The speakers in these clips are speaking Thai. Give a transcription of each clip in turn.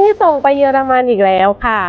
นี้ส่งไปเยอรมันอีกแล้วค่ะ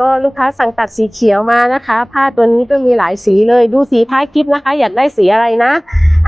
ก็ลูกค้าสั่งตัดสีเขียวมานะคะ ผ้าตัวนี้ก็มีหลายสีเลย ดูสีท้ายคลิปนะคะ อยากได้สีอะไรนะ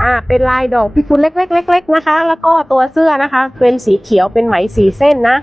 อ่า เป็นลายดอกพิกุลเล็กๆๆๆนะคะ แล้วก็ตัวเสื้อนะคะ เป็นสีเขียวเป็นไหมสีเส้นนะ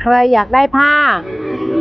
ใครอยากได้ผ้า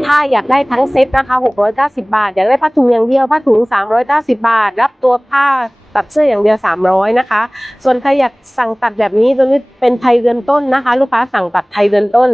ถ้าอยากได้ทั้งเซ็ตนะคะ 690 บาท อยากได้ผ้าถุงอย่างเดียว ผ้าถุง 390 บาท รับตัวผ้า ตัดเสื้ออย่างเดียว 300 นะคะ ส่วนใครอยากสั่งตัดแบบนี้ตัวนี้เป็นไทยเดือนต้นนะคะ ลูกค้าสั่งตัดไทยเดือนต้น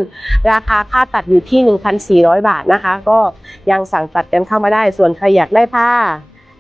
ราคาค่าตัดอยู่ที่ 1,400 บาทนะคะ ก็ยังสั่งตัดกันเข้ามาได้ ส่วนใครอยากได้ผ้า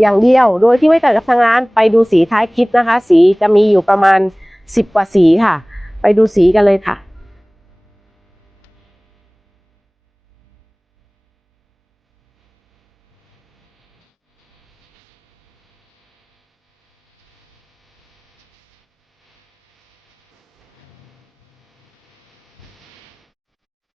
อย่างเดียว โดยที่ไม่ตัดกับทางร้านไปดูสีท้ายคลิปนะคะ สีจะมีอยู่ประมาณ 10 กว่าสีค่ะ ไปดูสีกันเลยค่ะ